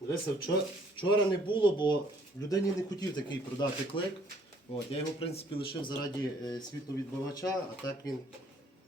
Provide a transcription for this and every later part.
Дивися, вчора, не було, бо людині не хотів такий продати клик. От, я його, в принципі, лишив заради е, світловідбивача, а так він,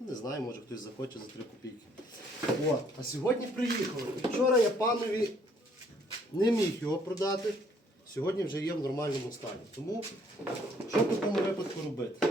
ну, не знаю, може хтось захоче за 3 копійки. От, а сьогодні приїхали. Вчора я панові не міг його продати. Сьогодні вже є в нормальному стані. Тому що в такому випадку робити?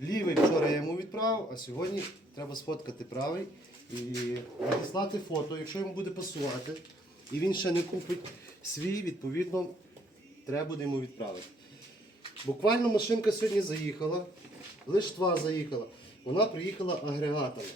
Лівий вчора я йому відправив, а сьогодні треба сфоткати правий і надіслати фото, якщо йому буде пасувати, і він ще не купить свій, відповідно, треба буде йому відправити. Буквально машинка сьогодні заїхала, лиштва заїхала. Вона приїхала агрегатами.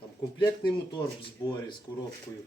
Там комплектний мотор в зборі з коробкою,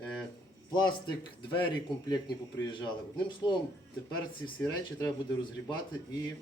е, пластик, двері комплектні поприїжджали. Одним словом, тепер ці всі речі треба буде розгрібати і,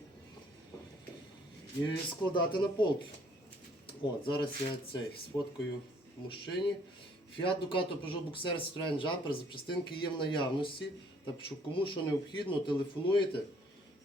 і складати на полки. От, зараз я цей сфоткаю мужчині. Fiat Ducato Peugeot Boxer Citroen Jumper запчастинки є в наявності. Так що кому що необхідно, телефонуєте,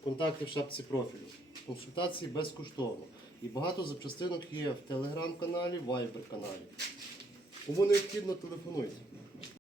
контакти в шапці профілю. Консультації безкоштовно. І багато запчастинок є в телеграм-каналі, вайбер-каналі. Кому необхідно, телефонуйте.